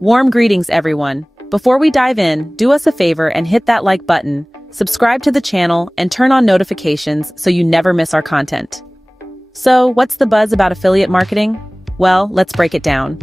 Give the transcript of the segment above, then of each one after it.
Warm greetings, everyone. Before we dive in, do us a favor and hit that like button, subscribe to the channel, and turn on notifications so you never miss our content. So, what's the buzz about affiliate marketing? Well, let's break it down.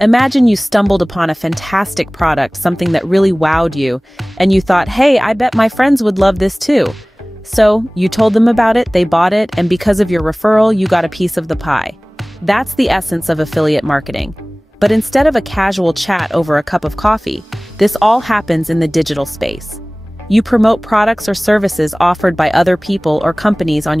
Imagine you stumbled upon a fantastic product, something that really wowed you, and you thought, hey, I bet my friends would love this too. So, you told them about it, they bought it, and because of your referral, you got a piece of the pie. That's the essence of affiliate marketing. But instead of a casual chat over a cup of coffee, this all happens in the digital space. You promote products or services offered by other people or companies on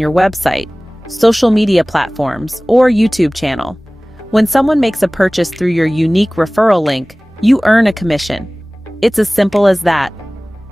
your website, social media platforms, or YouTube channel. When someone makes a purchase through your unique referral link, you earn a commission. It's as simple as that.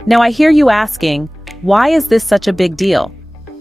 Now I hear you asking, why is this such a big deal?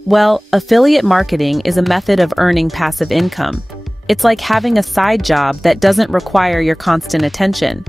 Well, affiliate marketing is a method of earning passive income, it's like having a side job that doesn't require your constant attention.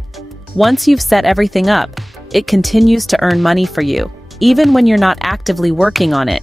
Once you've set everything up, it continues to earn money for you, even when you're not actively working on it.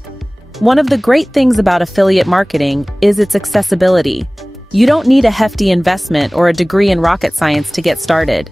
One of the great things about affiliate marketing is its accessibility. You don't need a hefty investment or a degree in rocket science to get started.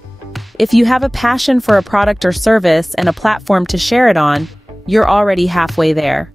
If you have a passion for a product or service and a platform to share it on, you're already halfway there.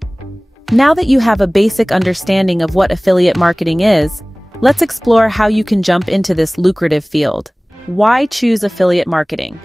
Now that you have a basic understanding of what affiliate marketing is, Let's explore how you can jump into this lucrative field. Why choose affiliate marketing?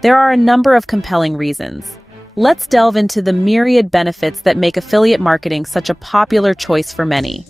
There are a number of compelling reasons. Let's delve into the myriad benefits that make affiliate marketing such a popular choice for many.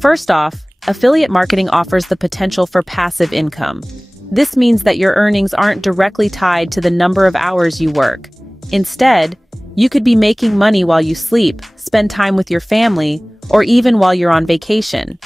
First off, affiliate marketing offers the potential for passive income. This means that your earnings aren't directly tied to the number of hours you work. Instead, you could be making money while you sleep, spend time with your family, or even while you're on vacation.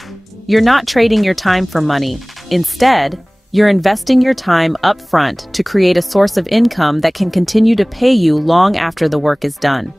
You're not trading your time for money. Instead, you're investing your time upfront to create a source of income that can continue to pay you long after the work is done.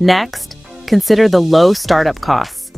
Next, consider the low startup costs.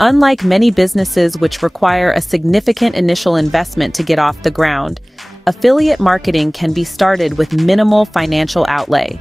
Unlike many businesses which require a significant initial investment to get off the ground, affiliate marketing can be started with minimal financial outlay.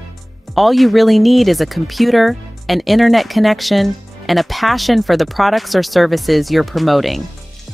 All you really need is a computer, an internet connection, and a passion for the products or services you're promoting.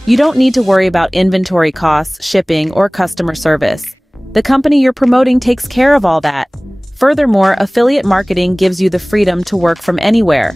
You don't need to worry about inventory costs, shipping, or customer service. The company you're promoting takes care of all that. Furthermore, affiliate marketing gives you the freedom to work from anywhere.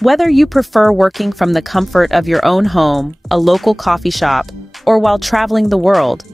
Whether you prefer working from the comfort of your own home, a local coffee shop, or while traveling the world,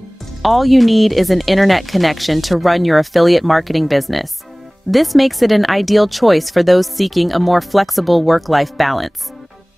all you need is an internet connection to run your affiliate marketing business. This makes it an ideal choice for those seeking a more flexible work-life balance.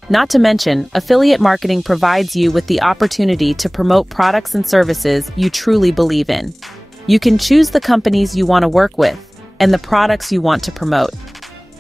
Not to mention, affiliate marketing provides you with the opportunity to promote products and services you truly believe in. You can choose the companies you want to work with and the products you want to promote.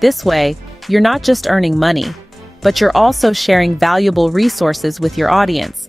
This way, you're not just earning money, but you're also sharing valuable resources with your audience.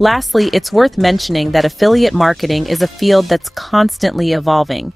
Lastly, it's worth mentioning that affiliate marketing is a field that's constantly evolving.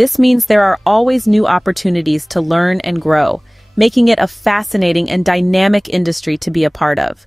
This means there are always new opportunities to learn and grow, making it a fascinating and dynamic industry to be a part of.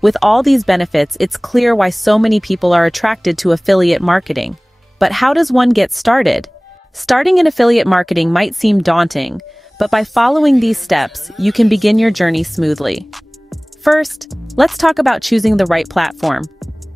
With all these benefits, it's clear why so many people are attracted to affiliate marketing. But how does one get started? Starting in affiliate marketing might seem daunting, but by following these steps, you can begin your journey smoothly. First, let's talk about choosing the right platform.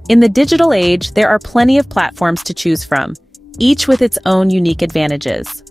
In the digital age, there are plenty of platforms to choose from, each with its own unique advantages.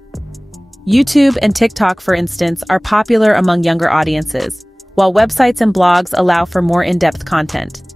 YouTube and TikTok, for instance, are popular among younger audiences, while websites and blogs allow for more in-depth content.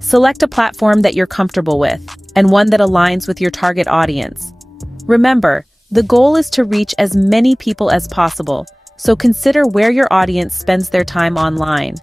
Select a platform that you're comfortable with, and one that aligns with your target audience. Remember, the goal is to reach as many people as possible, so consider where your audience spends their time online.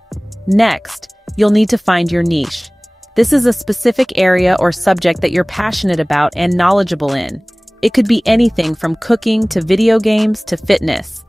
Next, you'll need to find your niche. This is a specific area or subject that you're passionate about and knowledgeable in. It could be anything from cooking to video games to fitness.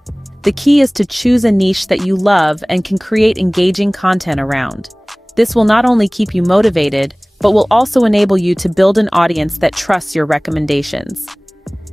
The key is to choose a niche that you love and can create engaging content around. This will not only keep you motivated, but will also enable you to build an audience that trusts your recommendations.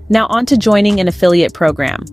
Now on to joining an affiliate program.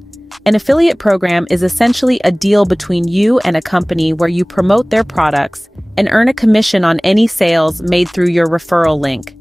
An affiliate program is essentially a deal between you and a company where you promote their products and earn a commission on any sales made through your referral link.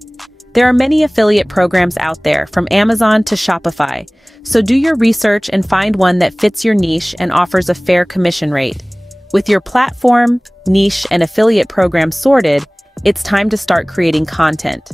There are many affiliate programs out there, from Amazon to Shopify, so do your research and find one that fits your niche and offers a fair commission rate. With your platform, niche, and affiliate program sorted, it's time to start creating content.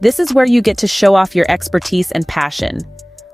This is where you get to show off your expertise and passion.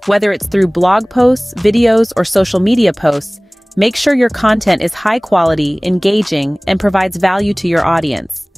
Whether it's through blog posts, videos, or social media posts, make sure your content is high quality, engaging, and provides value to your audience.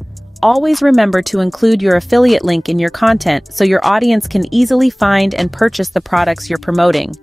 Always remember to include your affiliate link in your content so your audience can easily find and purchase the products you're promoting.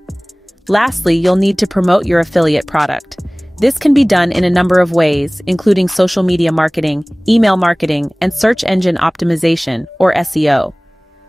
Lastly, you'll need to promote your affiliate product. This can be done in a number of ways, including social media marketing, email marketing, and search engine optimization, or SEO.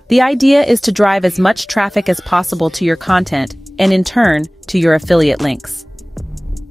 The idea is to drive as much traffic as possible to your content, and in turn, to your affiliate links.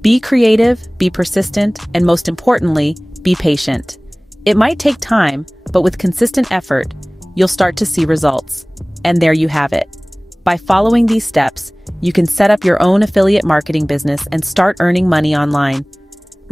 Be creative, be persistent, and most importantly, be patient. It might take time, but with consistent effort, you'll start to see results. And there you have it. By following these steps, you can set up your own affiliate marketing business and start earning money online.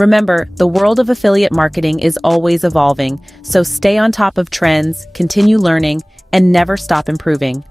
Remember, the world of affiliate marketing is always evolving, so stay on top of trends, continue learning, and never stop improving.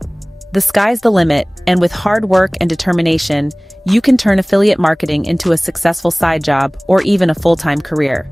The sky's the limit, and with hard work and determination, you can turn affiliate marketing into a successful side job or even a full-time career.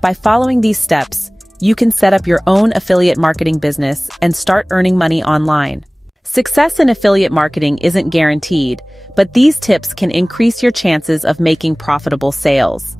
By following these steps, you can set up your own affiliate marketing business and start earning money online. Success in affiliate marketing isn't guaranteed, but these tips can increase your chances of making profitable sales.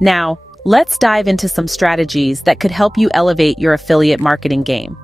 Now, let's dive into some strategies that could help you elevate your affiliate marketing game.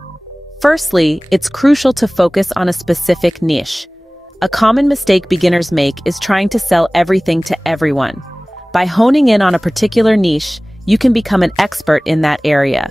Firstly, it's crucial to focus on a specific niche. A common mistake beginners make is trying to sell everything to everyone. By honing in on a particular niche, you can become an expert in that area.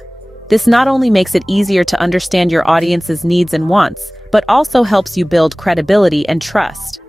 This not only makes it easier to understand your audience's needs and wants, but also helps you build credibility and trust.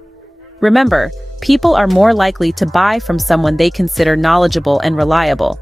Remember, people are more likely to buy from someone they consider knowledgeable and reliable.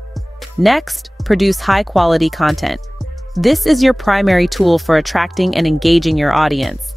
Next, produce high-quality content. This is your primary tool for attracting and engaging your audience.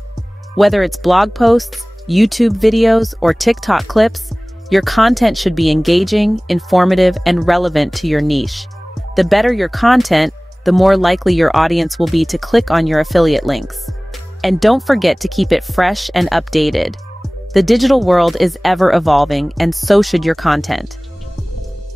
Whether it's blog posts, YouTube videos, or TikTok clips, your content should be engaging, informative, and relevant to your niche. The better your content, the more likely your audience will be to click on your affiliate links. And don't forget to keep it fresh and updated. The digital world is ever evolving, and so should your content.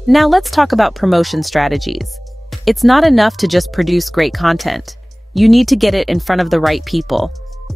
Now let's talk about promotion strategies. It's not enough to just produce great content. You need to get it in front of the right people.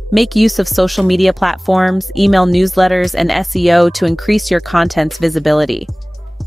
Make use of social media platforms, email newsletters, and SEO to increase your content's visibility.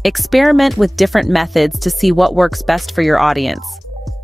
Experiment with different methods to see what works best for your audience.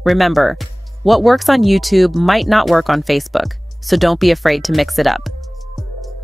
Remember, what works on YouTube might not work on Facebook, so don't be afraid to mix it up.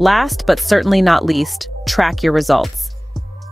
Last but certainly not least, track your results.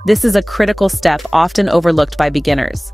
This is a critical step often overlooked by beginners.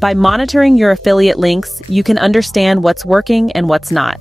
By monitoring your affiliate links, you can understand what's working and what's not.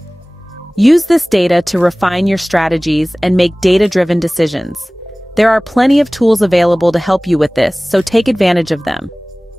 Use this data to refine your strategies and make data-driven decisions. There are plenty of tools available to help you with this, so take advantage of them.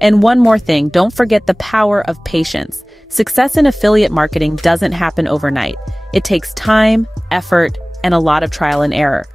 And one more thing, don't forget the power of patience. Success in affiliate marketing doesn't happen overnight. It takes time, effort, and a lot of trial and error.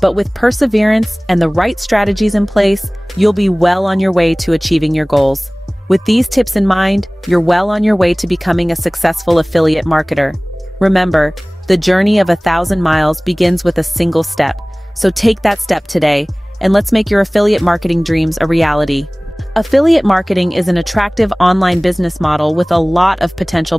But with perseverance and the right strategies in place, you'll be well on your way to achieving your goals. With these tips in mind, you're well on your way to becoming a successful affiliate marketer. Remember, the journey of a thousand miles begins with a single step. So take that step today, and let's make your affiliate marketing dreams a reality. Affiliate marketing is an attractive online business model with a lot of potential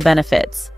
benefits.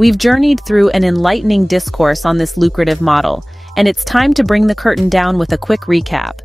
We've journeyed through an enlightening discourse on this lucrative model, and it's time to bring the curtain down with a quick recap.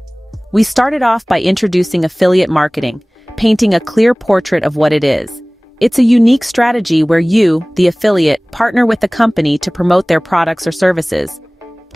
We started off by introducing affiliate marketing, painting a clear portrait of what it is. It's a unique strategy where you, the affiliate, partner with the company to promote their products or services.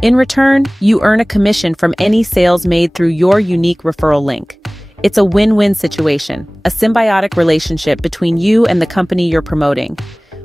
In return, you earn a commission from any sales made through your unique referral link. It's a win-win situation, a symbiotic relationship between you and the company you're promoting.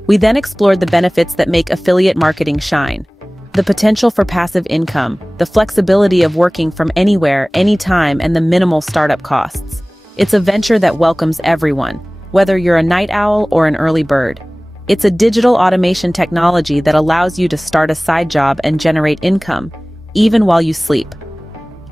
We then explored the benefits that make affiliate marketing shine. The potential for passive income, the flexibility of working from anywhere, anytime, and the minimal startup costs. It's a venture that welcomes everyone, whether you're a night owl or an early bird. It's a digital automation technology that allows you to start a side job and generate income, even while you sleep.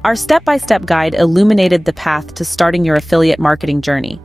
Our step-by-step -step guide illuminated the path to starting your affiliate marketing journey.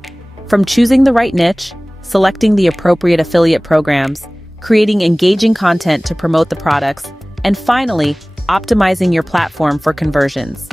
From choosing the right niche, selecting the appropriate affiliate programs, creating engaging content to promote the products, and finally, optimizing your platform for conversions.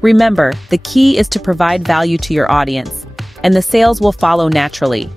Remember, the key is to provide value to your audience, and the sales will follow naturally.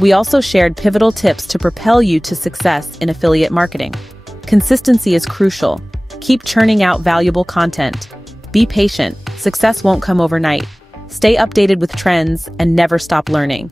We also shared pivotal tips to propel you to success in affiliate marketing. Consistency is crucial. Keep churning out valuable content. Be patient, success won't come overnight. Stay updated with trends and never stop learning.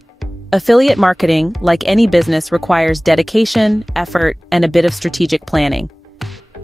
Affiliate marketing, like any business, requires dedication, effort, and a bit of strategic planning.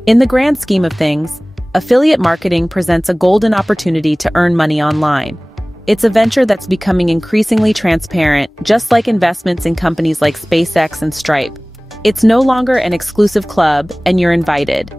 In the grand scheme of things, affiliate marketing presents a golden opportunity to earn money online. It's a venture that's becoming increasingly transparent, just like investments in companies like SpaceX and Stripe. It's no longer an exclusive club, and you're invited.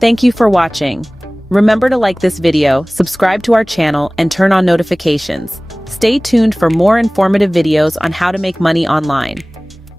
Thank you for watching. Remember to like this video, subscribe to our channel, and turn on notifications. Stay tuned for more informative videos on how to make money online.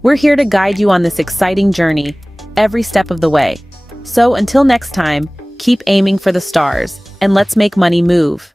We're here to guide you on this exciting journey, every step of the way. So until next time, keep aiming for the stars, and let's make money move.